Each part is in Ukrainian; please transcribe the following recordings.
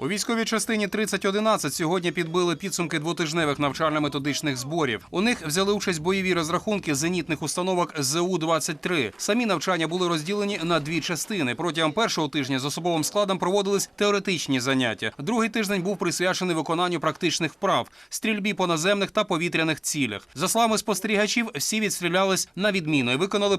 У військовій частині 3011 сьогодні підбили підсумки двотижневих навчально-методичних зборів. У них взяли участь бойові розрахунки зенітних установок ЗУ-23. Самі навчання були розділені на дві частини. Протягом першого тижня з особовим складом проводились теоретичні заняття. Другий тиждень був присвячений виконанню практичних вправ, стрільбі по наземних та повітряних цілях. За словами спостерігачів, всі відстрілялись на відміну і виконали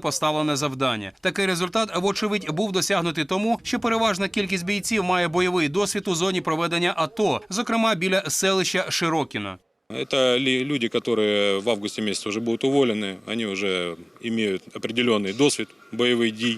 поставлене завдання. Такий результат, вочевидь, був досягнутий тому, що переважна кількість бійців має бойовий досвід у зоні проведення АТО, зокрема біля селища Широкіно. Это ли- люди, которые в августе месяце уже будут уволены, они уже имеют определенный досвід боевых дій.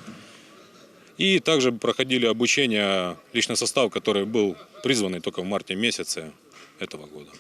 И также проходили обучение личный состав, который был призванный только в марте месяце этого года.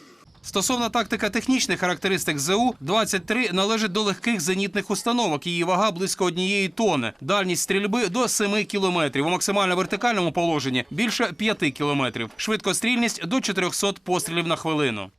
Стосовно тактико-технічних характеристик ЗУ-23 належить до легких зенітних установок. Її вага близько однієї тони. Дальність стрільби до 7 кілометрів. У максимально вертикальному положенні більше 5 кілометрів. Швидкострільність до 400 пострілів на хвилину.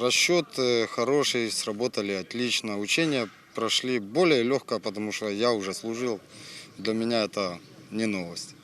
Расчет э, хороший, сработали отлично. Учения прошли более легко, потому что я уже служил. Для меня это не новость.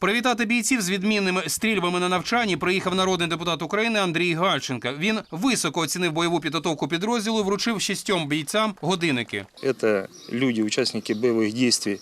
Привітати бійців з відмінними стрільбами на навчанні приїхав народний депутат України Андрій Гальченко. Він високо оцінив бойову підготовку підрозділу, і вручив шістьом бійцям годинники. Это люди, участники боевых действий,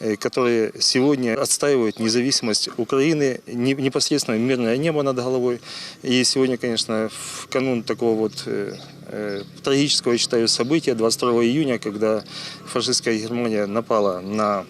э, которые сегодня отстаивают независимость Украины, не- непосредственно мирное небо над головой. И сегодня, конечно, в канун такого вот э, э, трагического, я считаю, события, 22 июня, когда фашистская Германия напала на э,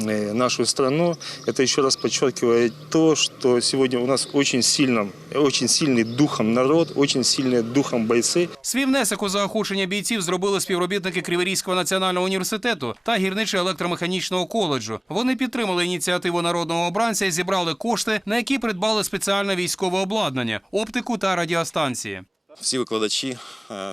нашу страну, это еще раз подчеркивает то, что сегодня у нас очень сильным, очень сильный духом народ, очень сильные духом бойцы. Свій внесок у заохочення бійців зробили співробітники Криворізького національного університету та гірничо-електромеханічного коледжу. Вони підтримали ініціативу народного обранця і зібрали кошти, на які придбали спеціальне військове обладнання, оптику та радіостанції. Всі викладачі, е,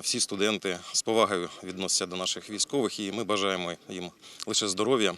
всі студенти з повагою відносяться до наших військових, і ми бажаємо їм лише здоров'я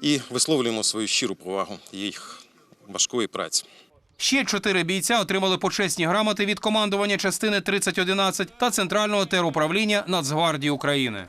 і висловлюємо свою щиру повагу їх важкої праці. Ще чотири бійця отримали почесні грамоти від командування частини 3011 та центрального теруправління Нацгвардії України.